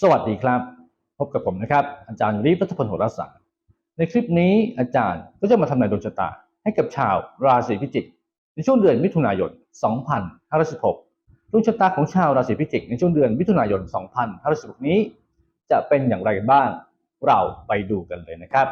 สวัสดีครับ พบกับผมนะครับ อาจารย์รีบรัฐพลโหราศาสตร์ในคลิปนี้อาจารย์ก็จะมาทำนายดวงชะตา ให้กับชาวราศีพิจิก ในช่วงเดือนมิถุนายน 2516ดวงชะตาของชาวราศีพิจิก ในช่วงเดือนมิถุนายน 2516 นี้ จะเป็นอย่างไรกันบ้าง เราไปดูกันเลยนะครับ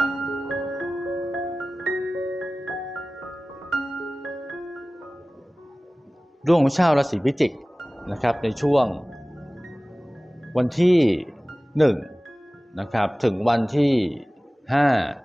ดวงของชาวราศีพิจิกนะครับในช่วง วันที่1นะครับถึงวันที่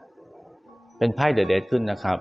5 เป็นไพ่เดอะเดทขึ้นนะครับ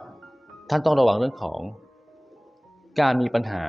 ท่านต้องระวังเรื่องของ การมีปัญหา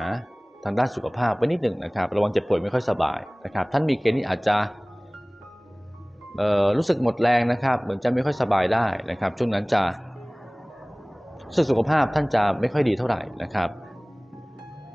ทางด้านสุขภาพไว้นิดหนึ่งนะครับ ระวังเจ็บป่วยไม่ค่อยสบายนะครับ ท่านมีเกณฑ์ที่อาจจะรู้สึกหมดแรงนะครับ เหมือนจะไม่ค่อยสบายได้นะครับ ช่วงนั้นจะสึกสุขภาพท่านจะไม่ค่อยดีเท่าไหร่นะครับ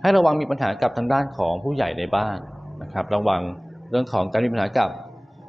ให้ระวังมีปัญหากับทางด้านของผู้ใหญ่ในบ้านนะครับ ระวัง เรื่องของการมีปัญหากับ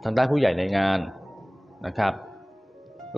ทางด้านผู้ใหญ่ในงานนะครับ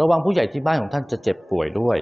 ระวังผู้ใหญ่ที่บ้านของท่านจะเจ็บป่วยด้วย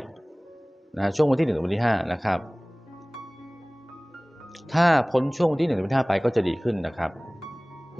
นะช่วงวันที่หนึ่งถึงวันที่ห้านะครับ ถ้าพ้นช่วงวันที่หนึ่งถึงวันที่ห้าไปก็จะดีขึ้นนะครับ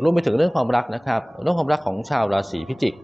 รวมไปถึงเรื่องความรักนะครับ เรื่องความรักของชาวราศีพิจิก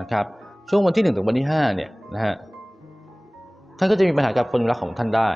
นะครับ ช่วงวันที่หนึ่งถึงวันที่ห้าเนี่ยนะฮะท่านก็จะมีปัญหากับคนรักของท่านได้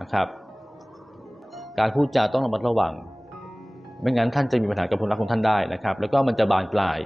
นะครับ การพูดจาต้องระมัดระวัง ไม่งั้นท่านจะมีปัญหากับคนรักของท่านได้นะครับ แล้วก็มันจะบานปลาย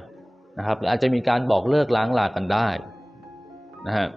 นะครับหรืออาจจะมีการบอกเลิกล้างลากันได้นะฮะ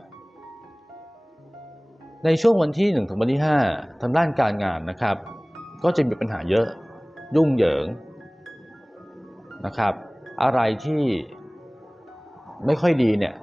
ในช่วงวันที่1ถึงวันที่5ทางด้านการงานนะครับ ก็จะมีปัญหาเยอะยุ่งเหยิงนะครับ อะไรที่ไม่ค่อยดีเนี่ย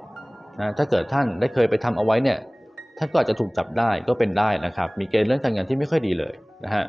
นะถ้าเกิดท่านได้เคยไปทำเอาไว้เนี่ยท่านก็อาจจะถูกจับได้ก็เป็นได้นะครับ มีเกณฑ์เรื่องการงานที่ไม่ค่อยดีเลยนะฮะ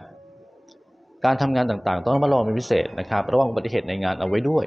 การทำงานต่างๆ ต้องระมัดระวังเป็นพิเศษนะครับ ระวังอุบัติเหตุในงานเอาไว้ด้วย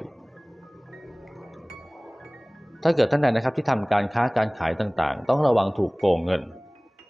ถ้าเกิดท่านใดนะครับที่ทำการค้าการขายต่างๆ ต้องระวังถูกโกงเงิน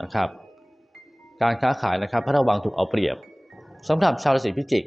นะครับ การค้าขายนะครับให้ระวังถูกเอาเปรียบสำหรับชาวราศีพิจิก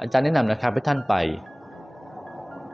อาจารย์แนะนำนะครับให้ท่านไป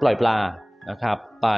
ปล่อยปลานะครับ ไป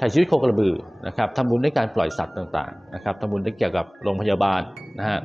ถ่ายชีวิตโคกระบือนะครับทำบุญด้วยการปล่อยสัตว์ต่างๆนะครับทำบุญด้เกี่ยวกับโรงพยาบาลนะฮะ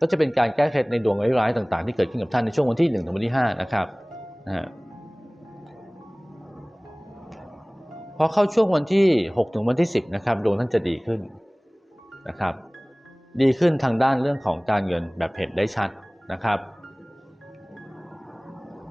ก็จะเป็นการแก้เคล็ดในดวงร้ายๆต่าง ๆ ที่เกิดขึ้นกับท่านในช่วงวันที่1ถึงวันที่5นะครับนะฮะพอเข้าช่วงวันที่6ถึงวันที่ 10นะครับดวงท่านจะดีขึ้นนะครับ ดีขึ้นทางด้านเรื่องของการเงินแบบเห็นได้ชัดนะครับ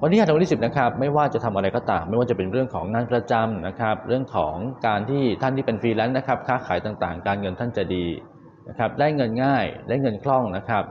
วันที่5ถึงวันที่10นะครับไม่ว่าจะทำอะไรก็ตาม ไม่ว่าจะเป็นเรื่องของงานประจำนะครับ เรื่องของการที่ท่านที่เป็นฟรีแลนซ์นะครับค้าขายต่างๆ การเงินท่านจะดีนะครับได้เงินง่ายได้เงินคล่องนะครับ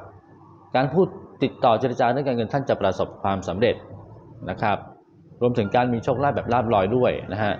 การพูดติดต่อเจรจาเรื่องการเงินท่านจะประสบความสำเร็จนะครับ รวมถึงการมีโชคลาภแบบลาบลอยด้วยนะฮะ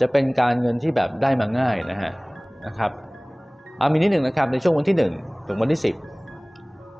จะเป็นการเงินที่แบบได้มาง่ายนะฮะนะครับเอามีนิดหนึ่งนะครับในช่วงวันที่ 1 ถึงวันที่ 10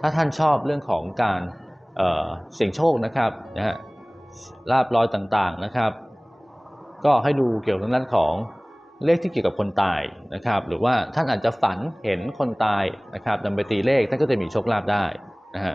ถ้าท่านชอบเรื่องของการเเสี่ยงโชคนะครับนะฮะลาบลอยต่างๆนะครับ ก็ให้ดูเกี่ยวกับด้านของเลขที่เกี่ยวกับคนตายนะครับ หรือว่าท่านอาจจะฝันเห็นคนตายนะครับนำไปตีเลขท่านก็จะมีโชคลาภได้นะฮะ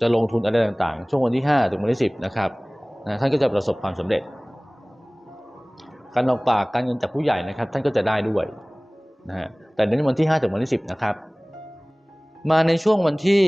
จะลงทุนอะไรต่างๆ ช่วงวันที่ 5 ถึงวันที่ 10นะครับนะท่านก็จะประสบความสำเร็จ การออกปากการเงินจากผู้ใหญ่นะครับ ท่านก็จะได้ด้วยนะฮะแต่ในวันที่ 5 ถึงวันที่ 10 นะครับ มาในช่วงวันที่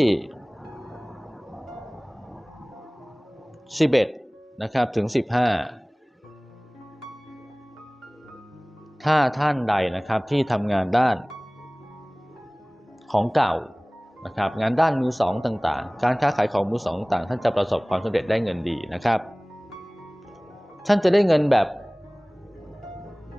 11 นะครับ ถึง 15 ถ้าท่านใดนะครับที่ทำงานด้านของเก่านะครับงานด้านมือสองต่างๆ การค้าขายของมือสองต่างๆท่านจะประสบความสำเร็จได้เงินดีนะครับ ท่านจะได้เงินแบบ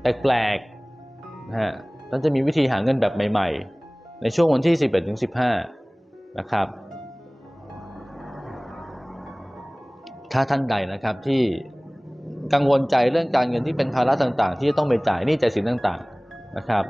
แปลกๆนะฮะท่านจะมีวิธีหาเงินแบบใหม่ ๆ ในช่วงวันที่ 11ถึง15 นะครับ ถ้าท่านใดนะครับที่กังวลใจเรื่องการเงินที่เป็นภาระต่างๆ ที่จะต้องไปจ่ายหนี้จ่ายสินต่างๆนะครับ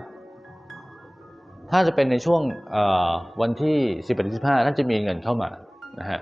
ถ้าจะเป็นในช่วงวันที่ 11ถึง15 ท่านจะมีเงินเข้ามานะฮะ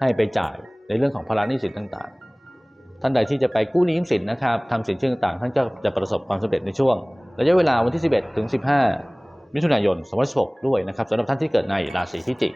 ให้ไปจ่ายในเรื่องของภาระหนี้สินต่างๆ ท่านใดที่จะไปกู้หนี้ยืมสินนะครับทำสินเชื่อต่างๆ ท่านก็จะประสบความสำเร็จในช่วงระยะเวลาวันที่ 11ถึง15 มิถุนายน2016ด้วยนะครับสำหรับท่านที่เกิดในราศีพิจิก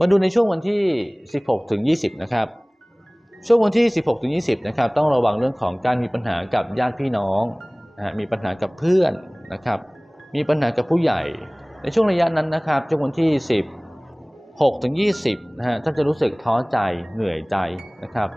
มาดูในช่วงวันที่ 16ถึง20 นะครับ ช่วงวันที่ 16ถึง20 นะครับ ต้องระวังเรื่องของการมีปัญหากับญาติพี่น้องนะมีปัญหากับเพื่อนนะครับ มีปัญหากับผู้ใหญ่ ในช่วงระยะนั้นนะครับ ช่วงวันที่ 10 6ถึง20 นะฮะ ท่านจะรู้สึกท้อใจเหนื่อยใจนะครับ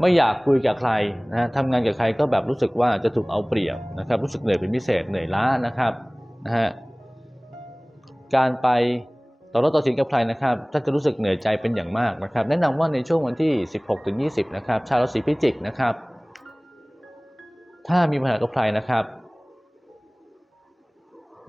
ไม่อยากคุยกับใครนะทำงานกับใครก็แบบรู้สึกว่าจะถูกเอาเปรียบนะครับรู้สึกเหนื่อยเป็นพิเศษเหนื่อยล้านะครับนะฮะการไปต่อรถต่อสินกับใครนะครับท่านจะรู้สึกเหนื่อยใจเป็นอย่างมากนะครับ แนะนำว่าในช่วงวันที่ 16ถึง20 นะครับ ชาวราศีพิจิกนะครับ ถ้ามีปัญหากับใครนะครับ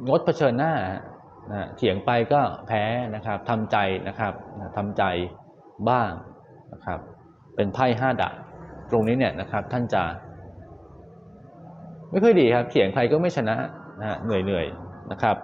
งดเผชิญหน้านะเถียงไปก็แพ้นะครับทำใจนะครับทำใจบ้างนะครับ เป็นไพ่ห้าดาบตรงนี้เนี่ยนะครับ ท่านจะ ไม่ค่อยดีครับเถียงใครก็ไม่ชนะนะฮะเหนื่อยเหนื่อยๆนะครับ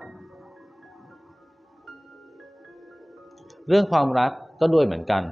เรื่องความรักก็ด้วยเหมือนกัน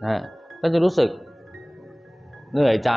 นะฮะท่านจะรู้สึกเหนื่อยใจ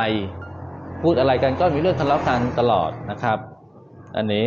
พูดอะไรกันก็มีเรื่องทะเลาะกันตลอดนะครับ อันนี้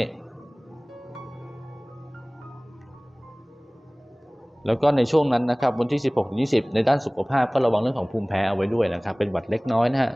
แล้วก็ในช่วงนั้นนะครับวันที่ 16ถึง20 ในด้านสุขภาพก็ระวังเรื่องของภูมิแพ้เอาไว้ด้วยนะครับ เป็นหวัดเล็กน้อยนะฮะ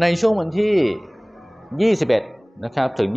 ในช่วงวันที่ 21นะครับถึง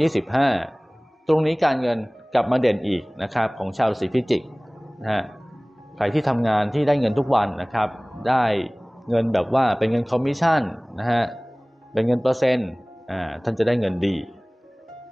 25 ตรงนี้การเงินกลับมาเด่นอีกนะครับของชาวราศีพิจิกนะฮะใครที่ทำงานที่ได้เงินทุกวันนะครับ ได้เงินแบบว่าเป็นเงินคอมมิชชั่นนะฮะเป็นเงินเปอร์เซ็นต์อ่าท่านจะได้เงินดี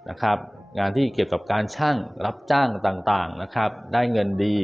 นะครับ งานที่เกี่ยวกับการช่างรับจ้างต่างๆนะครับ ได้เงินดี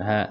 นะฮะ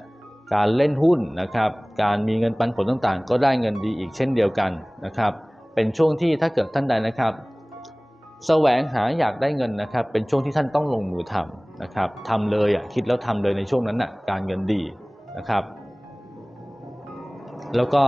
การเล่นหุ้นนะครับ การมีเงินปันผลต่างๆ ก็ได้เงินดีอีกเช่นเดียวกันนะครับ เป็นช่วงที่ถ้าเกิดท่านใดนะครับแสวงหาอยากได้เงินนะครับ เป็นช่วงที่ท่านต้องลงมือทำนะครับทำเลยอะคิดแล้วทำเลยในช่วงนั้นน่ะการเงินดีนะครับ แล้วก็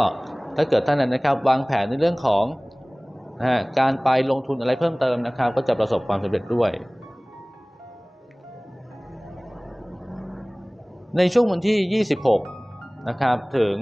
ถ้าเกิดท่านนั้นนะครับ วางแผนในเรื่องของนะการไปลงทุนอะไรเพิ่มเติมนะครับ ก็จะประสบความสำเร็จด้วย ในช่วงวันที่ 26 นะครับถึง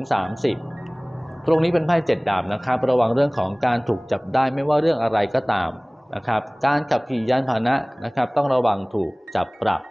30 ตรงนี้เป็นไพ่เจ็ดดาบนะครับ ระวังเรื่องของการถูกจับได้ไม่ว่าเรื่องอะไรก็ตามนะครับ การขับขี่ยานพาหนะนะครับ ต้องระวังถูกจับปรับ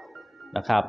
นะครับ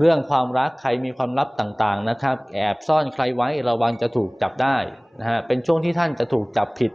เรื่องความรักใครมีความลับต่างๆนะครับ แอบซ่อนใครไว้ระวังจะถูกจับได้นะฮะเป็นช่วงที่ท่านจะถูกจับผิด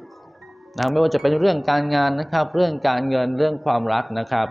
นะไม่ว่าจะเป็นเรื่องการงานนะครับ เรื่องการเงินเรื่องความรักนะครับ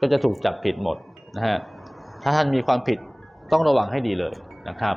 ก็จะถูกจับผิดหมดนะฮะถ้าท่านมีความผิด ต้องระวังให้ดีเลยนะครับ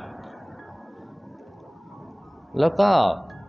แล้วก็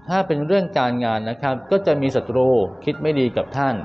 ถ้าเป็นเรื่องการงานนะครับ ก็จะมีศัตรูคิดไม่ดีกับท่าน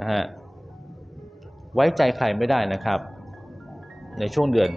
นะฮะไว้ใจใครไม่ได้นะครับ ในช่วงเดือน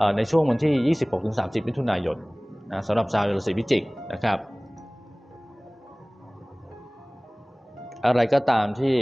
ออในช่วงวันที่ 26-30 มิถุนายนนะสำหรับชาวราศีพิจิกนะครับ อะไรก็ตามที่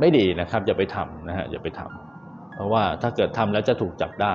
ไม่ดีนะครับอย่าไปทำนะฮะอย่าไปทำ เพราะว่าถ้าเกิดทำแล้วจะถูกจับได้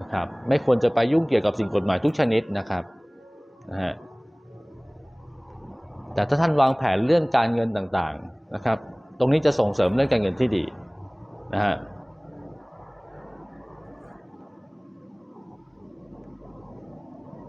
นะครับไม่ควรจะไปยุ่งเกี่ยวกับสิ่งกฎหมายทุกชนิดนะครับนะฮะแต่ถ้าท่านวางแผนเรื่องการเงินต่างๆนะครับ ตรงนี้จะส่งเสริมเรื่องการเงินที่ดีนะฮะ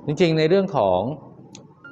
จริงๆในเรื่องของ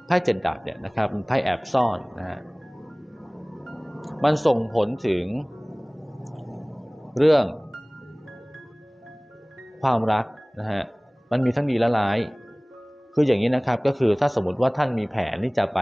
ไพ่เจ็ดดาบเนี่ยนะครับไพ่แอบซ่อนนะฮะมันส่งผลถึงเรื่อง ความรักนะฮะมันมีทั้งดีและร้าย คืออย่างนี้นะครับก็คือถ้าสมมติว่าท่านมีแผนที่จะไป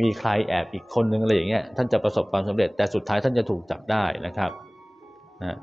มีใครแอบอีกคนนึงอะไรอย่างเงี้ยท่านจะประสบความสำเร็จ แต่สุดท้ายท่านจะถูกจับได้นะครับนะ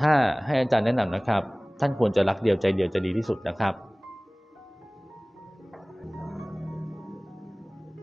ถ้าให้อาจารย์แนะนำนะครับ ท่านควรจะรักเดียวใจเดียวจะดีที่สุดนะครับ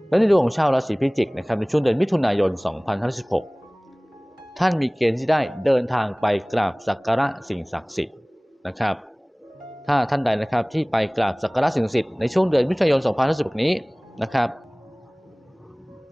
และในดวงของชาวราศีพิจิกนะครับในช่วงเดือนมิถุนายน 2516 ท่านมีเกณฑ์ที่ได้เดินทางไปกราบสักการะสิ่งศักดิ์สิทธิ์ นะครับ ถ้าท่านใดนะครับที่ไปกราบสักการะสิ่งศักดิ์สิทธิ์ในช่วงเดือนมิถุนายน2516นี้นะครับ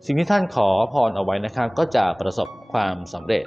สิ่งที่ท่านขอพรเอาไว้นะครับ ก็จะประสบความสำเร็จ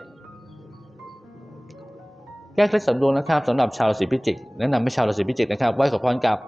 แก้เคล็ดสำรวงนะครับสำหรับชาวราศีพิจิกแนะนำให้ชาวราศีพิจิกนะครับไหว้ขอพรกับ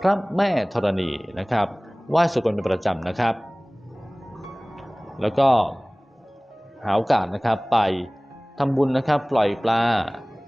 พระแม่ธรณีนะครับไหว้สุกนเป็นประจำนะครับ แล้วก็หาโอกาสนะครับไปทำบุญนะครับปล่อยปลา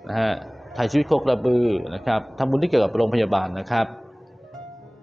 นะฮะ ถ่ายชีวิตโคกระบือนะครับทำบุญที่เกี่ยวกับโรงพยาบาลนะครับ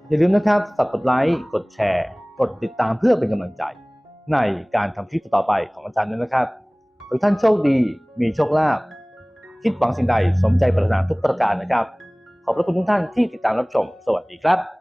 อย่าลืมนะครับสับกดไลค์กดแชร์ กดติดตามเพื่อเป็นกำลังใจ ในการทำคลิปต่อไปของอาจารย์ด้วยนะครับขอให้ท่านโชคดีมีโชคลาภคิดหวังสิ่งใดสมใจปรารถนาทุกประการนะครับ ขอบพระคุณทุกท่านที่ติดตามรับชม สวัสดีครับ